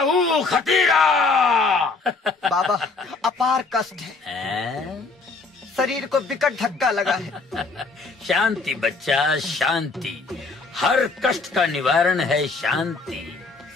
हूँ खतीरा बाबा अपार कष्ट है। शरीर को विकट धक्का लगा है। शांति बच्चा शांति। हर कष्ट का निवारण है शांति।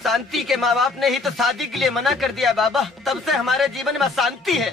शांति के माँ बाप ने ही तो शादी के लिए मना कर दिया बाबा। तब से हमारे जीवन में शांति है।